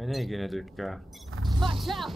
Ei ne ikinä tykkää. Watch out!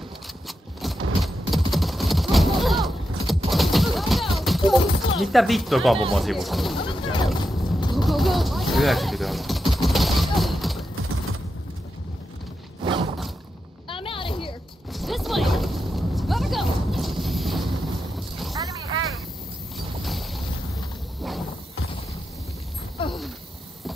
Mitä vittua kaupungin sivussa? go, go! 90 on. I'm out of here. This way. Gotta go.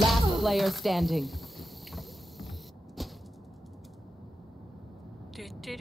Last player standing.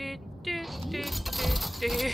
Du, du, du, du, du.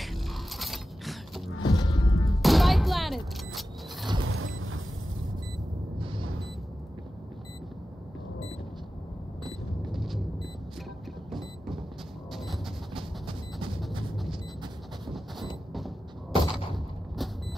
Spike planted.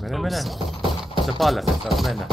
Mene, mene. Se paljasti, että saa mennä.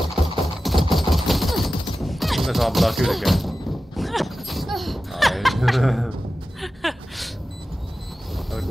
Muuten saa ampua kylkeen. Ai.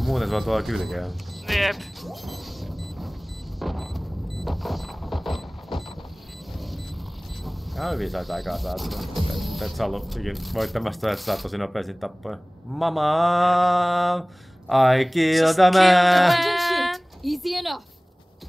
Muuten saa tuolla kylkeen. Jep. Ihan hyvin sait aikaa saatu. Et, et sä ollut ikin voittamassa, että saat tosi nopeasti tappoja. Mama! I killed Just a man! man. Urgent shoot. Easy enough.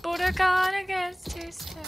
Put a gun against his head.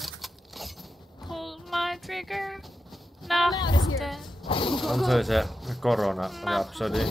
Hold my trigger. I'm out of here. Nothing. On se se korona-rapsodi.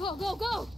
Go, go, go.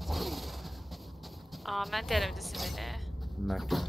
Aa, mä en tiedä miten se menee. Mäkään.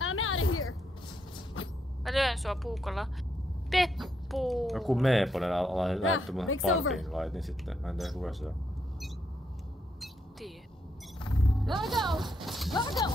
I'm out of here. Mä lyön sua puukolla. Peppu! Joku Meeponen alainen Ah, laittoi mun parkiin laitin sitten. Mä en tiedä kuka se on. Tiedä. Go. Gotta go.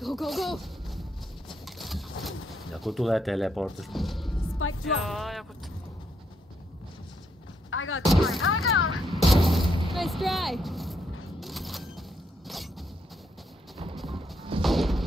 Go, go, go. Joku tulee teleportus. Spike drop. Joo, joku... t- I got three. I go. Nice try.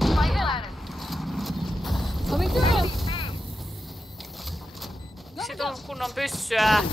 Spike planted. Coming through. Sit on kunnon pyssyä.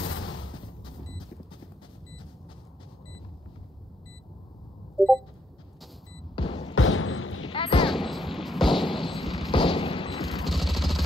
Enemy.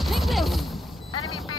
Take. Enemy B.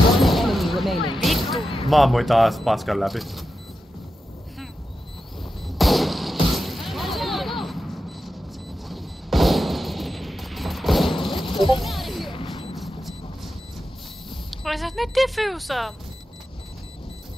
One enemy remaining. Vittu! Mä ammuin taas paskan läpi. Oi sä oot nyt diffusa!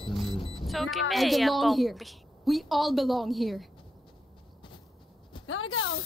Mm. Se onkin I meidän belong here. pompi. We all belong here. Gotta go.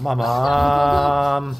Mama!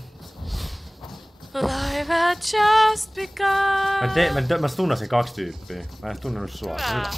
Life had just begun. Mä, te, mä, mä stunnasin kaksi tyyppiä. Mä en edes tunnannut sua. Hyvä.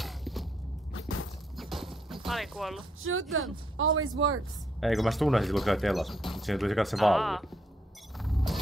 Mä olin kuollut. Shoot them. Always works. Ei kun mä stunnasin silloin kun telas. Mut siinä tuli se kanssa se valli.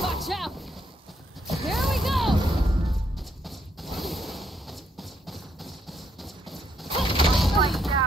Watch out. Here we go.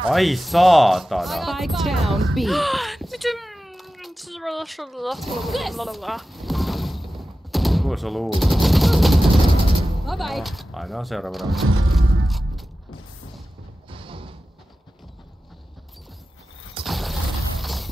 Ai saatana! Spike down B. Miten... Kuinka on? Bye bye. Aina on seuraavana.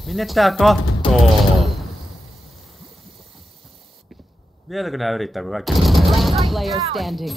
Minne tää kattoo? Vieläkö nää yrittää, kun kaikki Last player standing.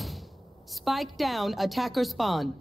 Spike down. Attacker spawn.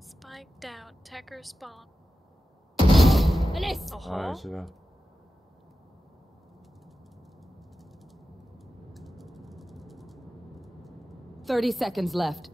Spike down, attacker spawn. Alice. Oho. Ai syö. Thirty seconds left.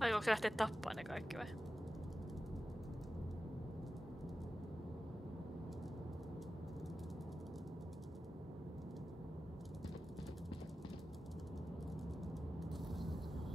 Aikooko se lähteä tappaa ne kaikki vai?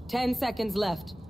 Ten seconds left.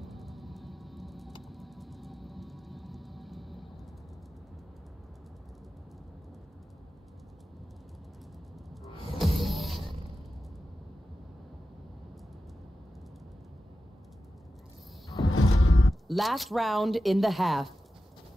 Last round in the half.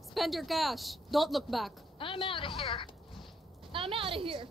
Spend your cash. Don't look back. I'm out of here. I'm out of here.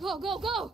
Go, go, go!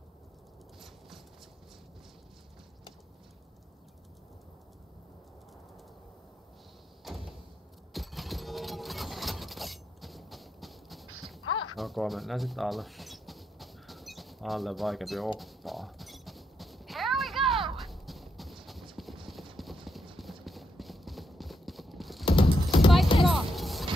Ok, mennään sitten alle. Alle vaikeampi oppaa.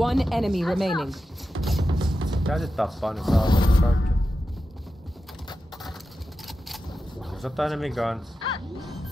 One enemy remaining. Täytyy tappaa niin saa kaikki. Sata enemmän gun.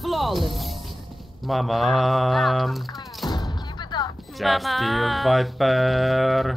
Flawless. Mama. Keep! Just Mama. kill Viper.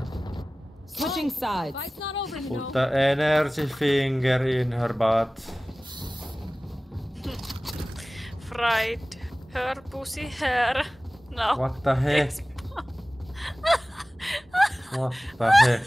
Switching sides. Over, Put know. the energy finger in her butt. Fried her pussy hair. No. What the heck? What the heck?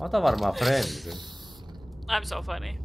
Ota varmaan frenzy. I'm so funny.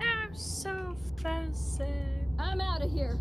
I'm so fancy. I'm out of here.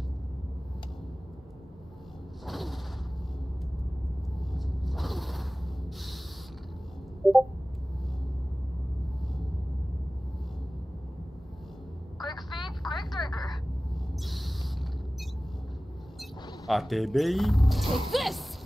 A TBI. Take this.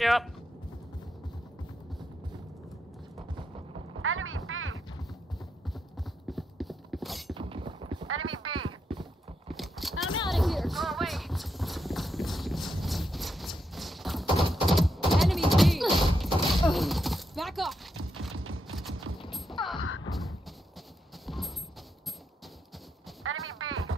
Yep.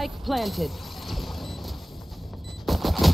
Spike planted.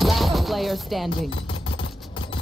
Last player standing.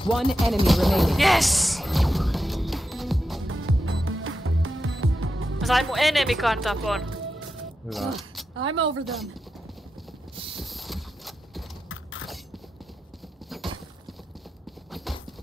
One enemy remaining. Yes! Mä sain mun enemy kantapon. Hyvä. I'm over them.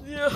Yes,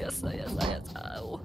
yes, yes, yes. Au.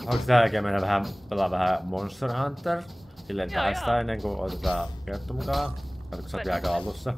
Onko tää jälkeen mennä vähän pelaa vähän Monster Hunter? Silleen Joo, tästä joo. ennen kuin otetaan Kerttu mukaan. Kun sä oot aika alussa.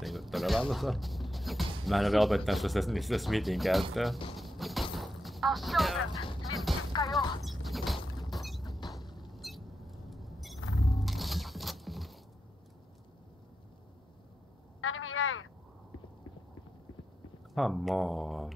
Niin kuin todella alussa. Mä en oo vielä opettanut susta niistä Smithin käyttöä. I'll show them! Litsikka jo! Enemy A! Come on.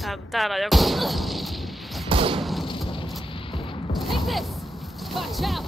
Tää, täällä on joku. Take this! Watch out!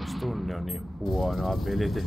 Jos tunne on niin huono ability.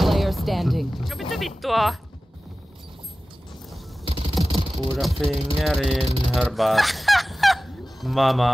Player standing. No mitä vittua? Put a finger in her butt. Mama,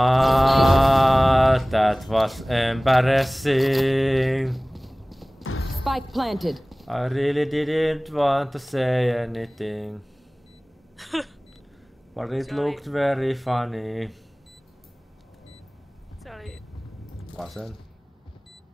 that was embarrassing. Spike planted. I really didn't want to say anything. But it Sorry. looked very funny. Se oli Vasen.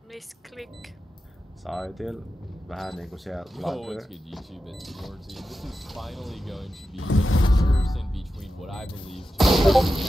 misclick. Saitil. Vähän niinku siellä Oh, it's good YouTube. It's Morty. This is finally going to be a comparison between what I believe to be on the.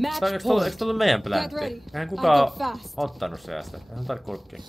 Match Eikö tullut, eikö point. tullut meidän Get pläntti? ready. Eihän I kukaan go fast. ottanut sieltä. Eihän tarvitse kulkea.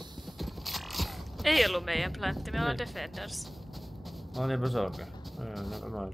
Ei ollut meidän plantti, me ollaan Niin. Defenders. No niinpä se onkin. Mind.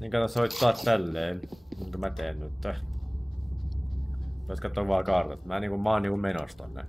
Niin kato soittaa tälleen, niin kuin mä teen nyt. Vois katsoa vaan kartat. Mä, niinku, mä oon niinku menossa tonne.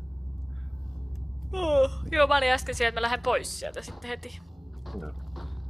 Oh. Joo, mä olin äsken siellä, että mä lähden pois sieltä sitten heti. Joo.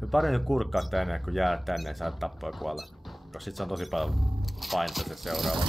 Me paremmin kurkkaa tänne, kun jää tänne ja saa tappaa kuolla. Koska sit se on tosi paljon painetta se seuraava.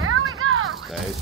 Here we go! Here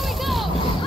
we go!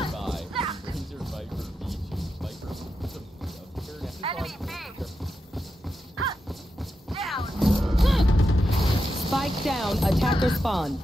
Down, attacker spawn.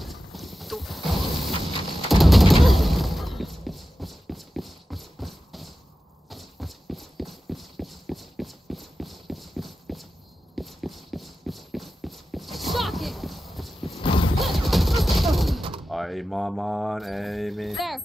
Mom on Amy. There.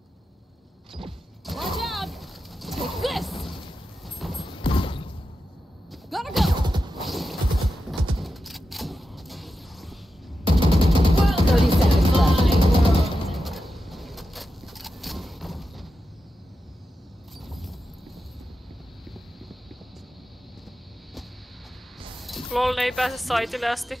Ei pääse saitille asti.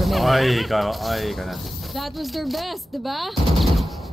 Remaining. Aika, aikainen. That was their best, diba?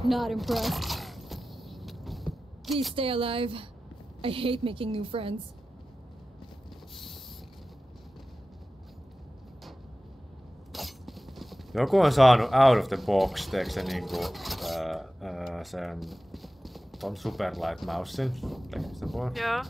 Not impressed. Please stay alive. I hate making new friends. Joku on saanut out of the box, teekö se niinku ää, sen ton Superlight Mousein. Joo.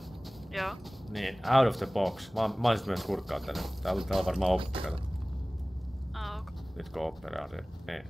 Joo. Niin, out of the box. Mä, mä olisin myös kurkkaa tänne. Täällä, täällä on varmaan oppi, kato. Ah, okay. Nyt kun opera on, niin- niin.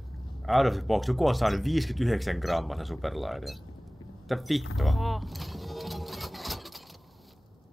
Out of the box. Joku on saanut 59 grammaa sen Superlightin. Mitä vittua? Oho.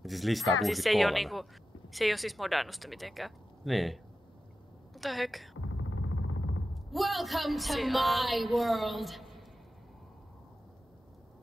Siis listaa Siis se ei oo 63. niinku... Se ei oo siis modannusta mitenkään. Niin. What the heck? Welcome to my world.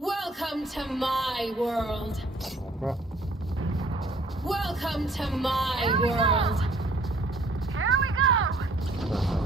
Welcome to my world. Okay. Welcome to my world. Here we go!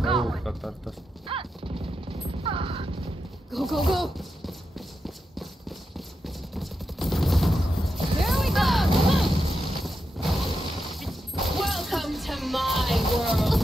Uh, tätä, tästä. Go, go, go! Here we go! Welcome to my world.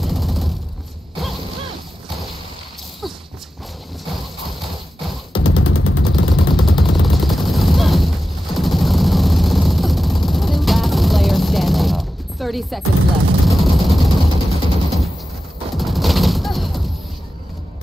Last player standing. 30 seconds left.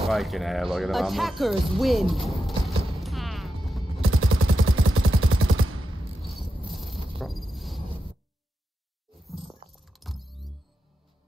Kaikki ne ei ole jotain ammu. Attackers win.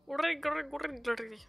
Kurri, kurri, kurri, kurri.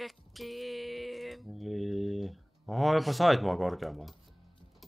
Kekkiin. Eli... Oho, jopa sait mua korkeammalla.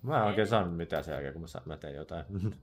Mä en oikein saanut mitään sen jälkeen, kun mä, mä tein jotain.